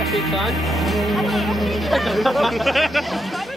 African.